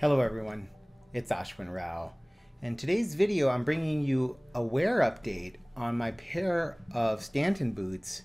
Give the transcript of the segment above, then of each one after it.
Hello everyone, it's Ashwin Rao. In today's video, I'm bringing you a wear update on my pair of Stanton boots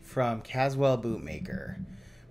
from Caswell Bootmaker.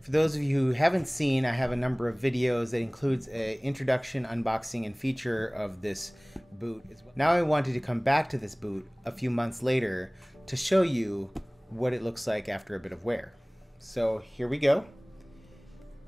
For those of you who haven't seen, I have a number of videos that includes an introduction, unboxing, and feature of this boot. Now I wanted to come back to this boot a few months later to show you what it looks like after a bit of wear. So here we go.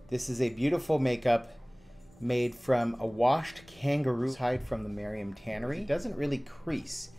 This is a beautiful makeup made from a washed kangaroo hide from the Merriam Tannery. It doesn't really crease.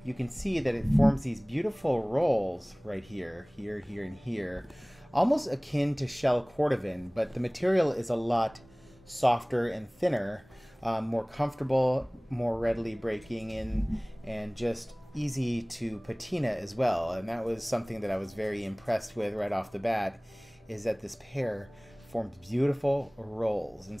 You can see that it forms these beautiful rolls right here, here, here, and here, almost akin to shell cordovan, but the material is a lot softer and thinner, um, more comfortable, more readily breaking in, and just easy to patina as well. And that was something that I was very impressed with right off the bat, is that this pair forms beautiful rolls. And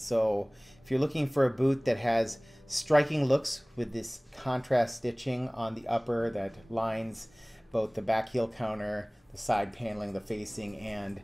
so if you're looking for a boot that has striking looks with this contrast stitching on the upper that lines both the back heel counter, the side paneling, the facing, and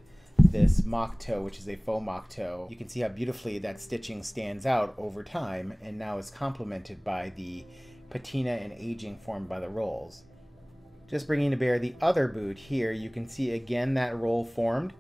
this mock toe, which is a faux mock toe. You can see how beautifully that stitching stands out over time and now is complemented by the patina and aging formed by the rolls. Just bringing to bear the other boot here, you can see again that roll formed.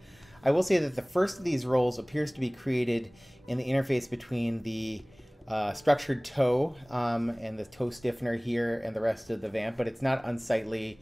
I will say that the first of these rolls appears to be created in the interface between the uh, structured toe um, and the toe stiffener here and the rest of the vamp, but it's not unsightly.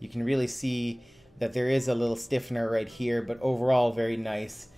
You can really see that there is a little stiffener right here, but overall very nice.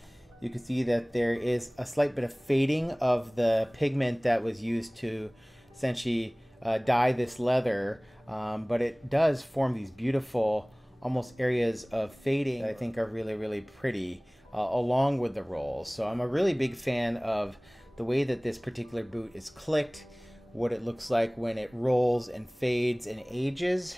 You can see that there is a slight bit of fading of the pigment that was used to essentially uh, dye this leather, um, but it does form these beautiful almost areas of fading I think are really, really pretty uh, along with the rolls. So I'm a really big fan of the way that this particular boot is clicked, what it looks like when it rolls and fades and ages,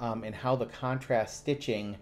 um, and how the contrast stitching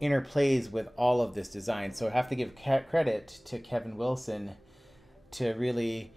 interplays with all of this design. So I have to give credit to Kevin Wilson to really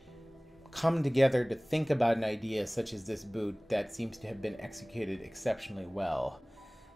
come together to think about an idea such as this boot that seems to have been executed exceptionally well.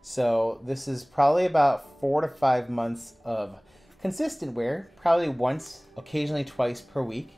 So this is probably about four to five months of consistent wear, probably once, occasionally twice per week.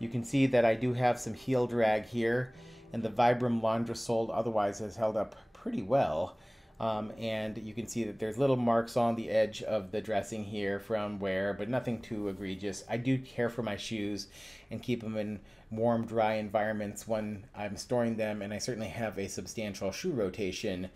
You can see that I do have some heel drag here, and the Vibram Londra sole otherwise has held up pretty well. Um, and you can see that there's little marks on the edge of the dressing here from wear, but nothing too egregious. I do care for my shoes and keep them in warm, dry environments when I'm storing them, and I certainly have a substantial shoe rotation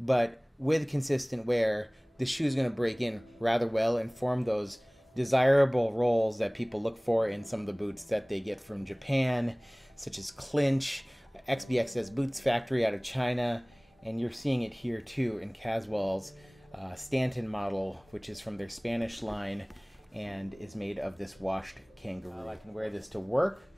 but with consistent wear, the shoe is going to break in rather well and form those desirable rolls that people look for in some of the boots that they get from Japan, such as Clinch, XBXS Boots Factory out of China, and you're seeing it here too in Caswell's uh, Stanton model, which is from their Spanish line and is made of this washed kangaroo. I can wear this to work,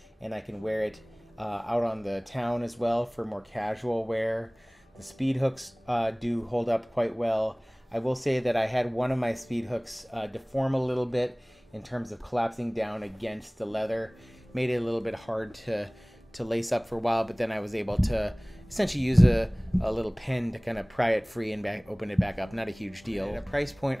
and I can wear it uh, out on the town as well for more casual wear. The speed hooks uh, do hold up quite well. I will say that I had one of my speed hooks uh, deform a little bit in terms of collapsing down against the leather. Made it a little bit hard to, to lace up for a while, but then I was able to essentially use a, a little pin to kind of pry it free and back, open it back up. Not a huge deal. At a price point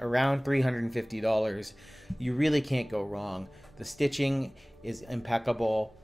around $350, you really can't go wrong. The stitching is impeccable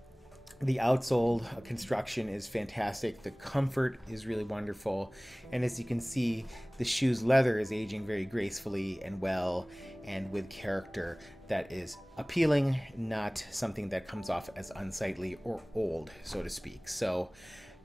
the outsole construction is fantastic. The comfort is really wonderful. And as you can see, the shoe's leather is aging very gracefully and well and with character that is appealing, not something that comes off as unsightly or old, so to speak. So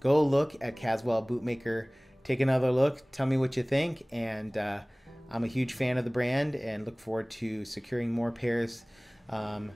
go look at Caswell Bootmaker, take another look, tell me what you think. And uh, I'm a huge fan of the brand and look forward to securing more pairs. Um,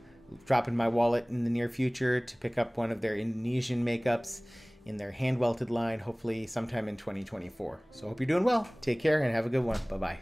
drop in my wallet in the near future to pick up one of their Indonesian makeups in their hand welted line, hopefully sometime in 2024. So hope you're doing well. Take care and have a good one. Bye bye.